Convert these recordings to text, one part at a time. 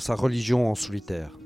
Sa religion en solitaire.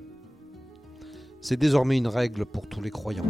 C'est désormais une règle pour tous les croyants.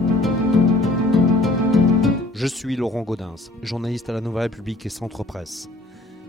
Je suis Laurent Gaudens, journaliste à la Nouvelle République et Centre Presse.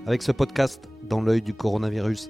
Avec ce podcast, Dans l'œil du coronavirus,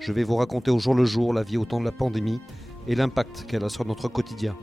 je vais vous raconter au jour le jour la vie au temps de la pandémie et l'impact qu'elle a sur notre quotidien,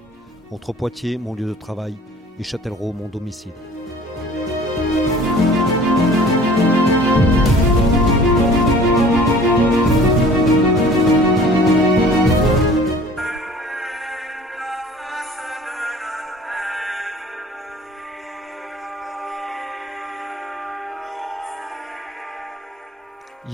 entre Poitiers, mon lieu de travail, et Châtellerault, mon domicile.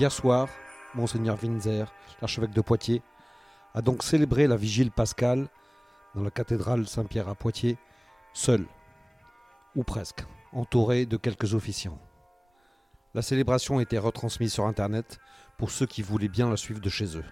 Hier soir, Monseigneur Winzer, l'archevêque de Poitiers, a donc célébré la vigile pascale dans la cathédrale Saint-Pierre à Poitiers, seul, ou presque, entouré de quelques officiants. La célébration a été retransmise sur Internet pour ceux qui voulaient bien la suivre de chez eux.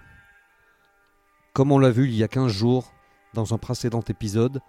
Comme on l'a vu il y a 15 jours, dans un précédent épisode,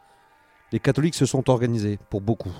les catholiques se sont organisés, pour beaucoup,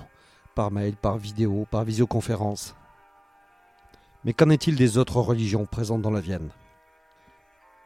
par mail, par vidéo, par visioconférence, mais qu'en est-il des autres religions présentes dans la Vienne?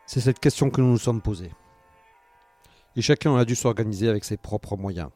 C'est cette question que nous nous sommes posée. Et chacun a dû s'organiser avec ses propres moyens.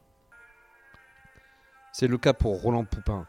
C'est le cas pour Roland Poupin,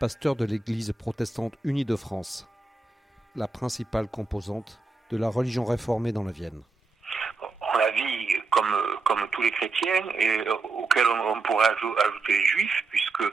pasteur de l'Église protestante unie de France, la principale composante de la religion réformée dans la Vienne. On la vit comme, tous les chrétiens, et on, pourrait ajouter les juifs, puisque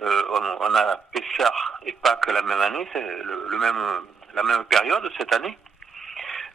euh, on, a Pessah et Pâques la même année, c'est le, même, la même période cette année,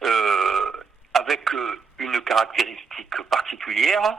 euh, avec euh, une caractéristique particulière,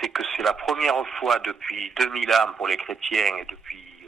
c'est que c'est la première fois depuis 2000 ans pour les chrétiens et depuis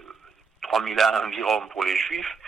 3000 ans environ pour les juifs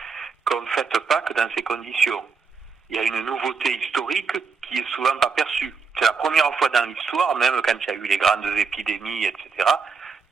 qu'on fête Pâques dans ces conditions. Il y a une nouveauté historique qui est souvent pas perçue. C'est la première fois dans l'histoire, même quand il y a eu les grandes épidémies, etc.,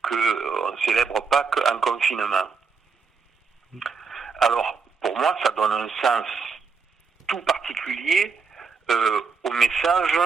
qu'on ne célèbre pas en confinement. Alors, pour moi, ça donne un sens tout particulier euh, au message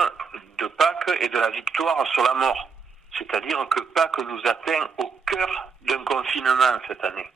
de Pâques et de la victoire sur la mort. C'est-à-dire que Pâques nous atteint au cœur d'un confinement cette année.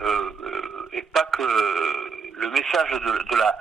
Euh, euh, et Pâques, le message de, la,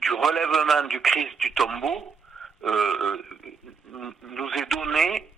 du relèvement du Christ du tombeau nous est donné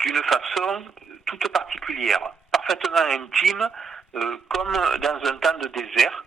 d'une façon toute particulière, parfaitement intime, euh, comme dans un temps de désert,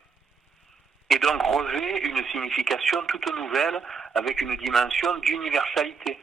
et donc revêt une signification toute nouvelle avec une dimension d'universalité,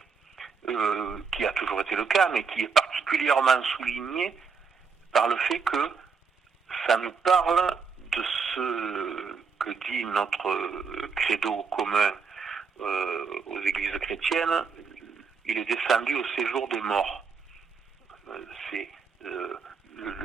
euh, qui a toujours été le cas, mais qui est particulièrement soulignée par le fait que ça nous parle de ce que dit notre credo commun euh, aux églises chrétiennes, il est descendu au séjour des morts. Euh, c'est euh,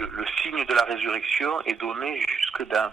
le, signe de la résurrection est donné jusque dans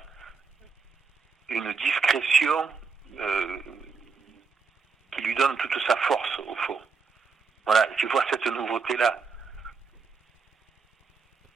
une discrétion euh, qui lui donne toute sa force au fond. Voilà, tu vois cette nouveauté-là.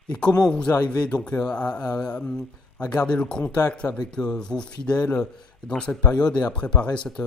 Et comment vous arrivez donc à, garder le contact avec vos fidèles dans cette période et à préparer cette,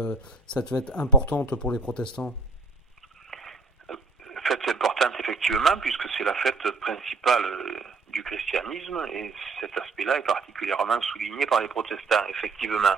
cette fête importante pour les protestants? Puisque c'est la fête principale euh, du christianisme, et cet aspect-là est particulièrement souligné par les protestants, effectivement.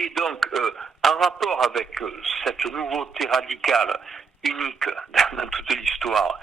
Et donc, euh, en rapport avec euh, cette nouveauté radicale, unique dans, toute l'histoire,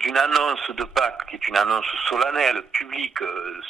d'une annonce de Pâques, qui est une annonce solennelle, publique,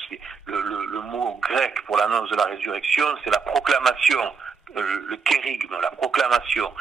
c'est le, le, mot grec pour l'annonce de la résurrection, c'est la proclamation le kérigme, la proclamation,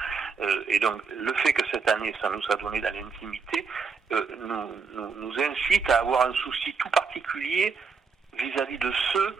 euh, et donc le fait que cette année ça nous a donné dans l'intimité, euh, nous, nous, incite à avoir un souci tout particulier vis-à-vis de ceux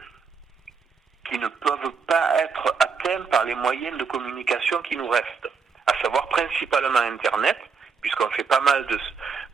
qui ne peuvent pas être atteints par les moyens de communication qui nous restent, à savoir principalement Internet, puisqu'on fait pas mal de,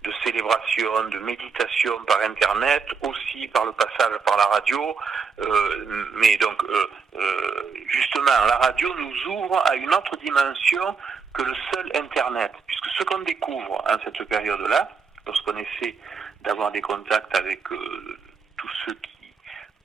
de célébrations, de méditations par Internet, aussi par le passage par la radio. Euh, mais donc, euh, euh, justement, la radio nous ouvre à une autre dimension que le seul Internet, puisque ce qu'on découvre en cette période-là, lorsqu'on essaie d'avoir des contacts avec tous ceux qui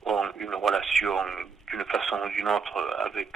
ont une relation d'une façon ou d'une autre avec,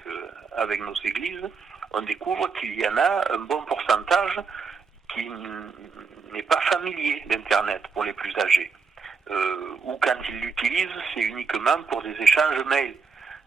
avec nos églises, on découvre qu'il y en a un bon pourcentage qui n'est pas familier d'Internet pour les plus âgés. Euh, ou quand ils l'utilisent, c'est uniquement pour des échanges mails.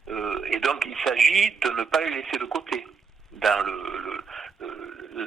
Euh, et donc il s'agit de ne pas les laisser de côté dans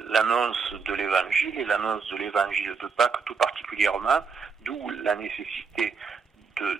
l'annonce de l'évangile et l'annonce de l'évangile de Pâques tout particulièrement, d'où la nécessité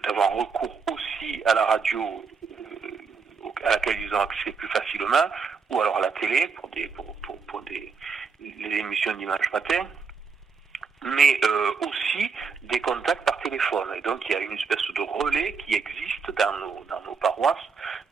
d'avoir recours aussi à la radio euh, à laquelle ils ont accès plus facilement, ou alors à la télé pour, des les émissions dimanche matin, mais euh, aussi des contacts par téléphone. Et donc il y a une espèce de relais qui existe dans nos, dans nos paroisses,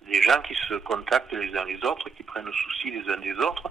des gens qui se contactent les uns les autres, qui prennent souci les uns des autres,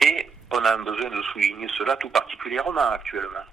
et on a besoin de souligner cela tout particulièrement actuellement.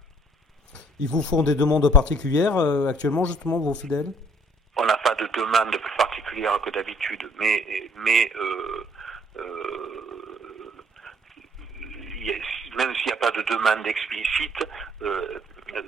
Ils vous font des demandes particulières euh, actuellement, justement, vos fidèles? On n'a pas de demande plus particulière que d'habitude, mais, mais euh, même s'il n'y a pas de demande explicite, euh, euh,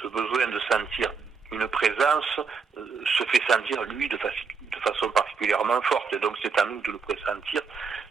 ce besoin de sentir une présence euh, se fait sentir, lui, de, façon particulièrement forte. Et donc c'est à nous de le pressentir,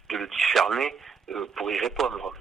de le discerner pour y répondre.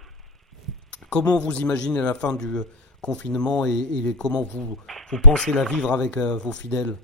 Comment vous imaginez la fin du confinement et, comment vous, vous pensez la vivre avec vos fidèles?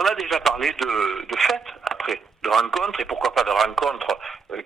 On a déjà parlé de, de fêtes après, de rencontres, et pourquoi pas de rencontres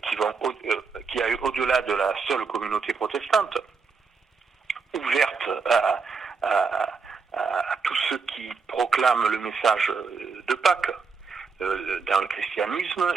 qui vont qui a au-delà de la seule communauté protestante, ouverte à, tous ceux qui proclament le message de Pâques euh, dans le christianisme,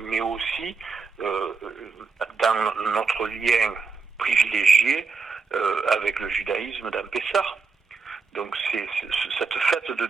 mais aussi euh, dans notre lien privilégié euh, avec le judaïsme d'un Pessah. Donc c'est cette fête de,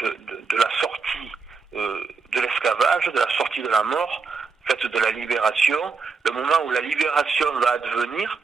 de la sortie de l'esclavage, de la sortie de la mort, fait de la libération, le moment où la libération va advenir,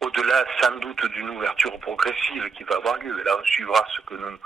au-delà sans doute d'une ouverture progressive qui va avoir lieu. Et là, on suivra ce que nous,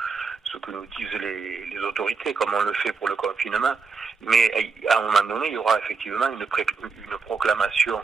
ce que nous disent les, autorités, comme on le fait pour le confinement. Mais à un moment donné, il y aura effectivement une, proclamation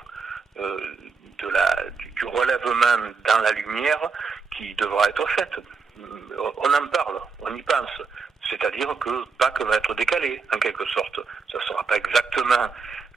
euh, du relèvement dans la lumière qui devra être faite. On en parle, on y pense. C'est-à-dire que Pâques va être décalé, en quelque sorte. Ça ne sera pas exactement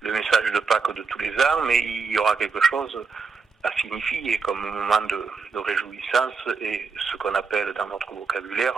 le message de Pâques de tous les ans, mais il y aura quelque chose à signifier comme moment de, réjouissance et ce qu'on appelle dans notre vocabulaire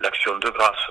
l'action de grâce,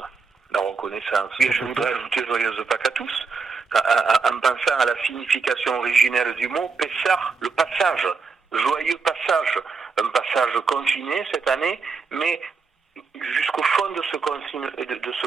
la reconnaissance. Et je voudrais ajouter joyeuse Pâques à tous, en, pensant à la signification originelle du mot, Pessar, le passage, joyeux passage, un passage confiné cette année, mais jusqu'au fond de ce,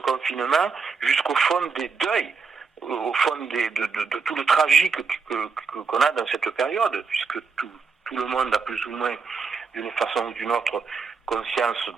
confinement, jusqu'au fond des deuils, au fond de, tout le tragique qu'on a dans cette période, puisque tout, le monde a plus ou moins, d'une façon ou d'une autre, conscience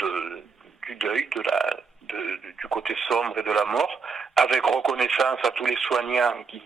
du deuil, du côté sombre et de la mort, avec reconnaissance à tous les soignants qui,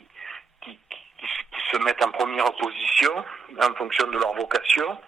qui, se mettent en première position en fonction de leur vocation.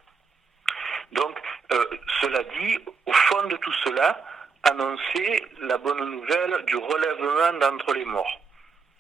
Donc, euh, cela dit, au fond de tout cela, annoncer la bonne nouvelle du relèvement d'entre les morts.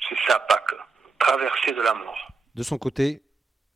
C'est ça Pâques, traversée de la mort. De son côté,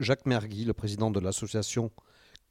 Jacques Mergui, le président de l'association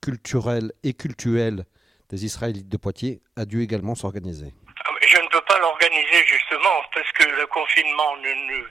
culturelle et cultuelle des Israélites de Poitiers, a dû également s'organiser. Ah, je ne peux pas l'organiser justement parce que le confinement nous,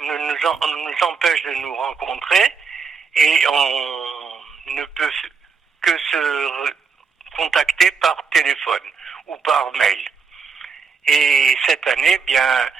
nous empêche de nous rencontrer et on ne peut que se contacter par téléphone ou par mail. Et cette année, bien,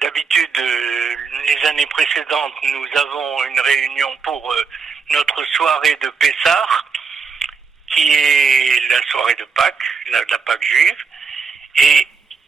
d'habitude, euh, les années précédentes, nous avons une réunion pour euh, notre soirée de Pessah, qui est la soirée de Pâques, la, la Pâques juive. Et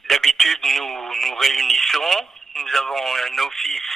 d'habitude, nous nous réunissons, nous avons un office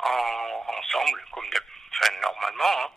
en, ensemble, comme normalement. Hein.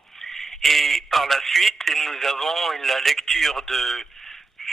Et par la suite, nous avons la lecture de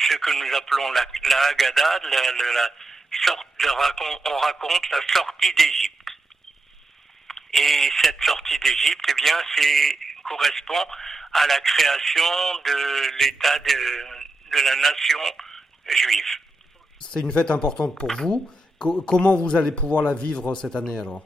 ce que nous appelons la, la Haggadah, la, la, sorte, on raconte la sortie d'Égypte. Et cette sortie d'Égypte, eh bien, c'est correspond à la création de l'État de, de, la nation juive. C'est une fête importante pour vous. comment vous allez pouvoir la vivre cette année alors?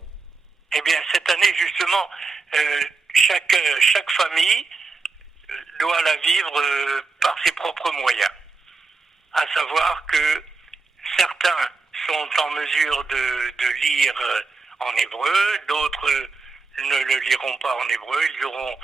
Eh bien, cette année, justement, euh, chaque, chaque famille doit la vivre euh, par ses propres moyens. À savoir que certains sont en mesure de, de lire euh, en hébreu, d'autres ne le liront pas en hébreu, ils auront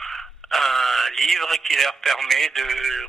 un livre qui leur permet de,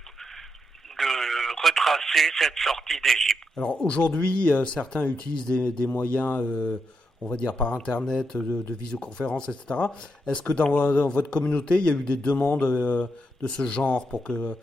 de retracer cette sortie d'Égypte. Alors aujourd'hui, euh, certains utilisent des, moyens, euh, on va dire par Internet, de, visioconférence, etc. Est-ce que dans, votre communauté, il y a eu des demandes euh, de ce genre pour que,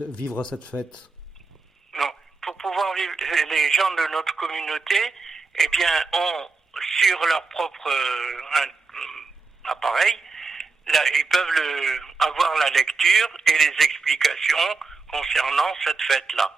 vivre cette fête? Non, pour pouvoir vivre, les gens de notre communauté, eh bien, ont sur leur propre appareil, là, ils peuvent avoir la lecture et les explications concernant cette fête-là.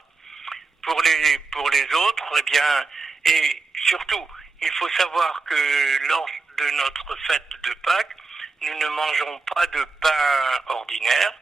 Pour les, pour les autres, eh bien, et surtout, il faut savoir que lors de notre fête de Pâques, nous ne mangeons pas de pain ordinaire,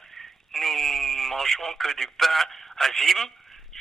nous ne mangeons que du pain azim,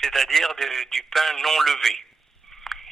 c'est-à-dire du pain non levé.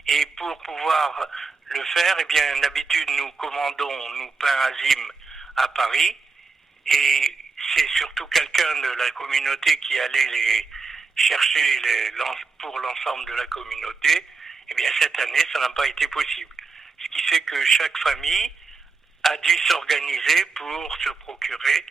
Et pour pouvoir le faire, eh bien, d'habitude, nous commandons nos pains azim à Paris. Et c'est surtout quelqu'un de la communauté qui allait les chercher pour l'ensemble de la communauté, eh bien cette année, ça n'a pas été possible. Ce qui fait que chaque famille a dû s'organiser pour se procurer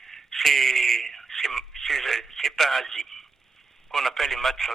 ces, ces, ces, pains qu'on appelle les matzot.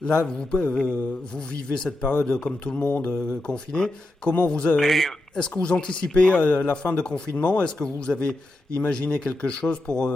Là, vous, euh, vous vivez cette période comme tout le monde euh, confiné. Comment vous avez, est-ce que vous anticipez euh, la fin de confinement? Est-ce que vous avez imaginé quelque chose pour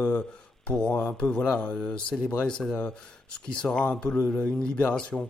pour un peu voilà célébrer ce, qui sera un peu une libération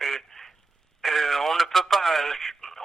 On ne peut pas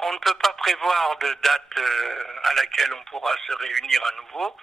on ne peut pas prévoir de date à laquelle on pourra se réunir à nouveau,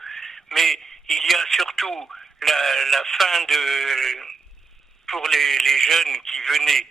mais il y a surtout la, fin de pour les, jeunes qui venaient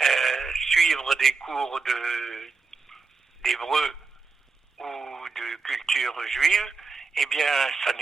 euh, suivre des cours de d'hébreu ou de culture juive, eh bien, ça,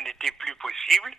n'était plus possible.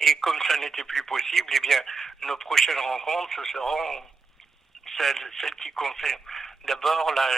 Et comme ça n'était plus possible, eh bien, nos prochaines rencontres, ce seront celles qui concernent d'abord la,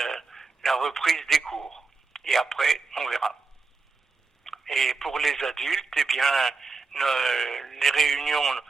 la reprise des cours. Et après, on verra. Et pour les adultes, eh bien, les réunions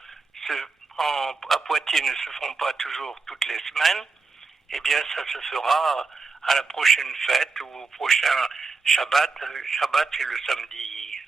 à Poitiers ne se font pas toujours toutes les semaines, eh bien ça se fera à la prochaine fête ou au prochain Shabbat. Shabbat c'est le samedi,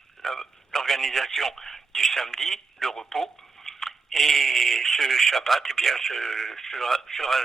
l'organisation du samedi de repos. Et ce Shabbat, eh bien, sera, sera,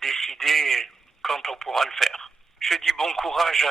décidé quand on pourra le faire. Je dis bon courage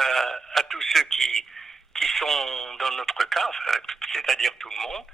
à, tous ceux qui, qui sont dans notre cas, c'est-à-dire tout le monde,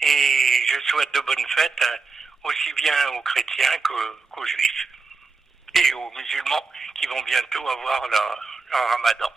et je souhaite de bonnes fêtes euh, aussi bien aux chrétiens qu'aux juifs et aux musulmans qui vont bientôt avoir leur, ramadan.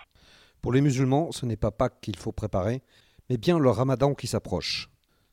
Pour les musulmans, ce n'est pas Pâques qu'il faut préparer, mais bien le ramadan qui s'approche.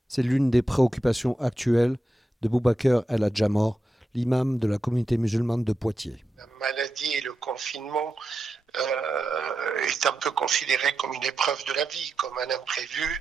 C'est l'une des préoccupations actuelles de Boubaker El Adjamor, l'imam de la communauté musulmane de Poitiers. La maladie et le confinement euh, est un peu considéré comme une épreuve de la vie, comme un imprévu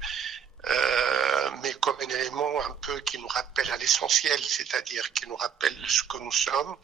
euh, mais comme un élément un peu qui nous rappelle à l'essentiel, c'est-à-dire qui nous rappelle ce que nous sommes,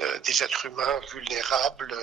euh, des êtres humains vulnérables,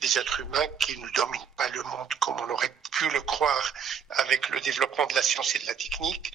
des êtres humains qui ne dominent pas le monde comme on aurait pu le croire avec le développement de la science et de la technique,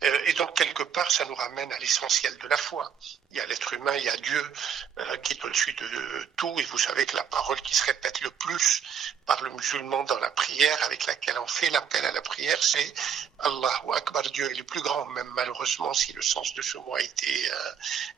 et donc, quelque part, ça nous ramène à l'essentiel de la foi. Il y a l'être humain, il y a Dieu euh, qui est au-dessus de tout. Et vous savez que la parole qui se répète le plus par le musulman dans la prière, avec laquelle on fait l'appel à la prière, c'est Allahu Akbar, Dieu est le plus grand. Même malheureusement, si le sens de ce mot a été euh,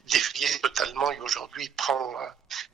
dévié totalement et aujourd'hui prend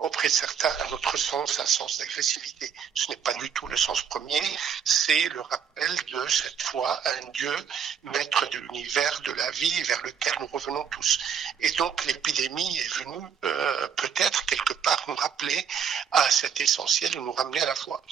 auprès de certains un autre sens, un sens d'agressivité. Ce n'est pas du tout le sens premier. C'est le rappel de cette foi à un Dieu maître de l'univers de la vie vers lequel nous revenons tous. Et donc l'épidémie est venue euh, peut-être quelque part nous rappeler à cet essentiel, nous ramener à la foi.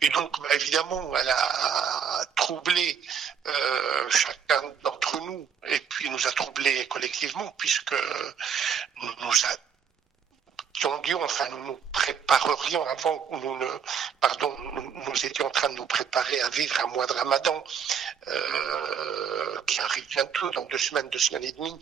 Et donc bah, évidemment, elle a troublé euh, chacun d'entre nous, et puis nous a troublés collectivement, puisque nous, nous a enfin, nous préparerions avant, nous étions en train de nous préparer à vivre un mois de ramadan euh, qui arrive bientôt, dans deux semaines, deux semaines et demie,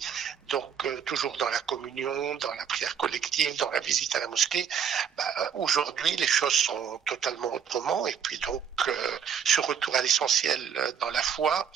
donc euh, toujours dans la communion, dans la prière collective, dans la visite à la mosquée. Bah, aujourd'hui, les choses sont totalement autrement, et puis donc euh, ce retour à l'essentiel dans la foi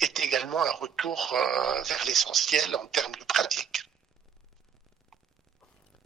est également un retour vers l'essentiel en termes de pratique.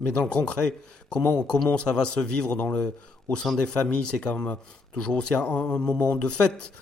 Mais dans le concret, comment, comment ça va se vivre dans le, au sein des familles, c'est quand même toujours aussi un, moment de fête.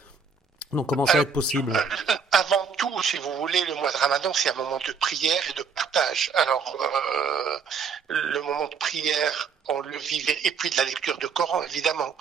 Donc comment ça va être possible? Avant tout, si vous voulez, le mois de Ramadan, c'est un moment de prière et de partage. Alors, euh, le moment de prière, on le vivait, et puis de la lecture de Coran, évidemment.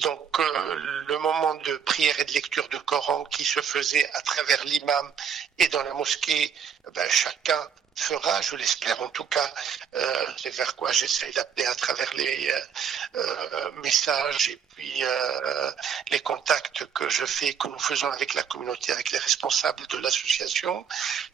Donc, euh, le moment de prière et de lecture de Coran qui se faisait à travers l'imam et dans la mosquée, ben, chacun fera, je l'espère en tout cas, euh, c'est vers quoi j'essaie d'appeler à travers les euh, euh, messages et puis les contacts que je fais, que nous faisons avec la communauté, avec les responsables de l'association,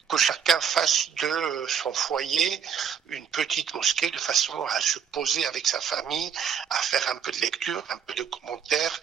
que chacun fasse de son foyer une petite mosquée de façon à se poser avec sa famille, à faire un peu de lecture, un peu de commentaires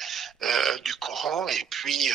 du Coran et puis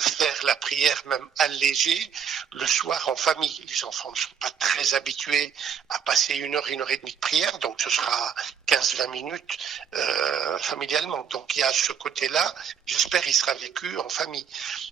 faire la prière même allégée le soir en famille. Les enfants ne sont pas très habitués à passer une heure, une heure et demie de prière, donc ce sera 15-20 minutes euh, familialement. Donc il y a ce côté-là, j'espère il sera vécu en famille.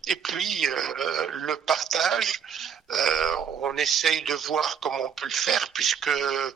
Et puis euh, le partage, euh, on essaye de voir comment on peut le faire, puisque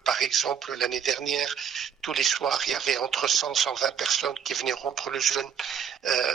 par exemple l'année dernière, tous les soirs, il y avait entre 100 et 120 personnes qui venaient rompre le jeûne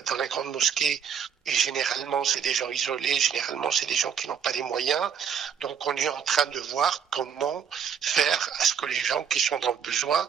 dans la grande mosquée et généralement, c'est des gens isolés, généralement, c'est des gens qui n'ont pas les moyens. Donc, on est en train de voir comment faire à ce que les gens qui sont dans le besoin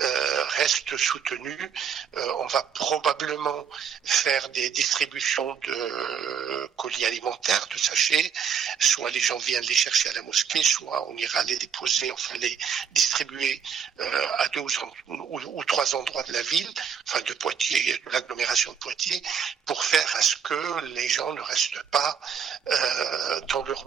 euh, restent soutenus. Euh, on va probablement faire des distributions de colis alimentaires, de sachets. Soit les gens viennent les chercher à la mosquée, soit on ira les déposer, enfin les distribuer euh, à deux ou, trois endroits de la ville, enfin de Poitiers, de l'agglomération de Poitiers, pour faire à ce que les gens ne restent pas euh, dans leurs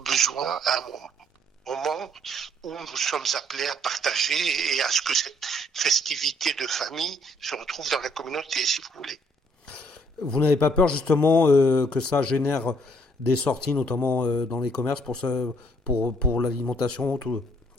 besoins à un moment où nous sommes appelés à partager et à ce que cette festivité de famille se retrouve dans la communauté, si vous voulez. Vous n'avez pas peur justement euh, que ça génère des sorties, notamment euh, dans les commerces, pour, pour, pour l'alimentation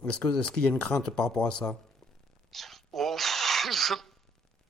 Est-ce qu'il est qu'il y a une crainte par rapport à ça?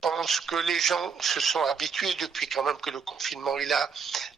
Pense que les gens se sont habitués depuis quand même que le confinement est là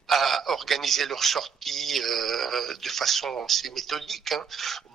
à organiser leur sortie euh, de façon assez méthodique. Hein.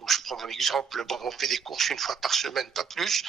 je prends un exemple, bon, on fait des courses une fois par semaine, pas plus.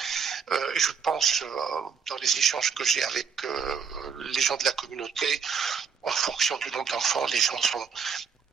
Euh, je pense, euh, dans les échanges que j'ai avec les gens de la communauté, en fonction du nombre d'enfants, les gens sont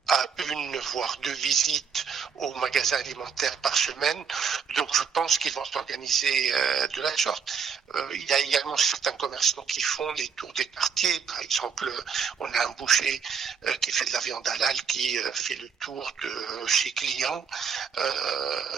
à une voire deux visites au magasin alimentaire par semaine. Donc je pense qu'ils vont s'organiser euh, de la sorte. Euh, il y a également certains commerçants qui font des tours des quartiers. Par exemple, on a un boucher euh, qui fait de la viande halal qui fait le tour de ses clients,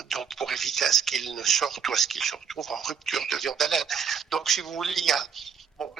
donc pour éviter à ce qu'ils ne sortent ou à ce qu'ils se retrouvent en rupture de viande halal. Donc si vous voulez,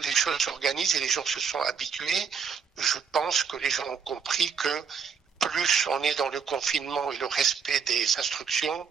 les choses s'organisent et les gens se sont habitués. Je pense que les gens ont compris que plus on est dans le confinement et le respect des instructions,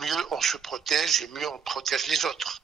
mieux on se protège et mieux on protège les autres.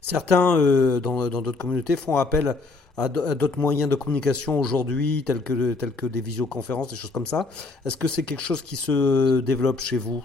Certains, euh, dans d'autres communautés, font appel à d'autres moyens de communication aujourd'hui, tels que, tels que des visioconférences, des choses comme ça. Est-ce que c'est quelque chose qui se développe chez vous?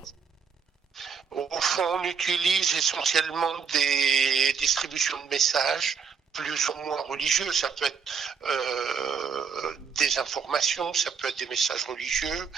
Au fond, on utilise essentiellement des distributions de messages plus ou moins religieux. Ça peut être euh, des informations, ça peut être des messages religieux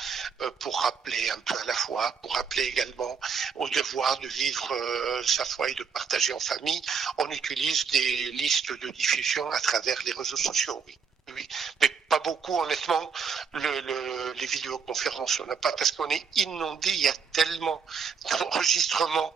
euh, pour rappeler un peu à la fois, pour rappeler également au devoir de vivre euh, sa foi et de partager en famille. On utilise des listes de diffusion à travers les réseaux sociaux, oui. Oui, mais pas beaucoup, honnêtement, le, les vidéoconférences. On n'a pas, parce qu'on est inondé, il y a tellement d'enregistrements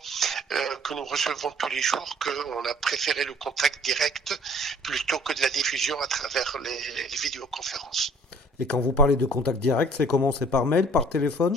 euh, que nous recevons tous les jours qu'on a préféré le contact direct plutôt que de la diffusion à travers les vidéoconférences. Et quand vous parlez de contact direct, c'est comment? C'est par mail, par téléphone?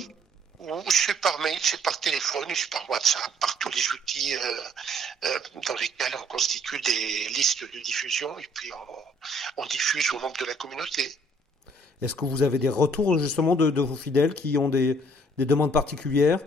C'est par mail, c'est par téléphone, c'est par WhatsApp, par tous les outils euh, euh, dans lesquels on constitue des listes de diffusion et puis on, diffuse au nombre de la communauté. Est-ce que vous avez des retours justement de, vos fidèles qui ont des, demandes particulières?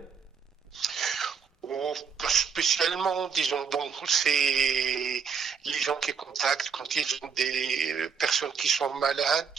Oh, Pas spécialement, disons, bon, c'est les gens qui contactent quand ils ont des personnes qui sont malades,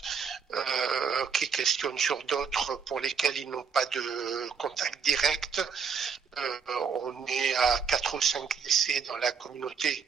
euh, qui questionnent sur d'autres pour lesquels ils n'ont pas de contact direct. Euh, on est à 4 ou 5 décès dans la communauté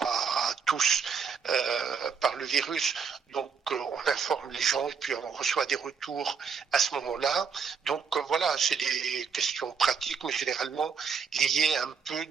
pas tous euh, par le virus. Donc euh, on informe les gens et puis on reçoit des retours à ce moment-là. Donc euh, voilà, c'est des questions pratiques, mais généralement liées un peu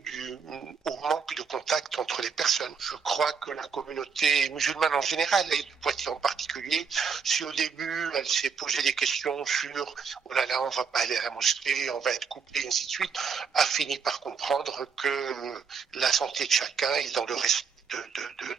au manque de contact entre les personnes. Je crois que la communauté musulmane en général, et de Poitiers en particulier, si au début elle s'est posé des questions sur oh là là, on va pas aller à la mosquée, on va être coupé, ainsi de suite, a fini par comprendre que la santé de chacun est dans le respect de,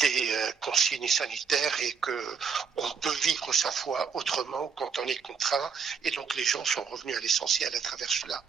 des euh, consignes sanitaires et que on peut vivre sa foi autrement quand on est contraint. Et donc les gens sont revenus à l'essentiel à travers cela.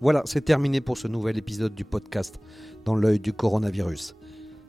Voilà, c'est terminé pour ce nouvel épisode du podcast Dans l'œil du coronavirus.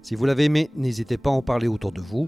Si vous l'avez aimé, n'hésitez pas à en parler autour de vous